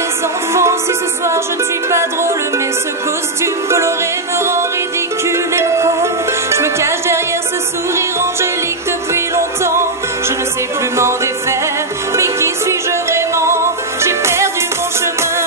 les enfants. Si ce soir je ne suis pas drôle Mais ce costume coloré me rend ridicule et me colle. Je me cache derrière ce sourire angélique depuis longtemps. Je ne sais plus m'en défaire, mais qui suis-je vraiment? J'ai perdu mon chemin,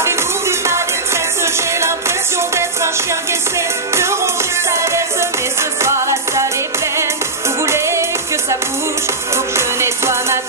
avez-vous vu ma détresse? J'ai l'impression d'être un chien guessé, de ronger sa laisse. Mais ce soir la salle est pleine, vous voulez que ça bouge? Faut que je nettoie ma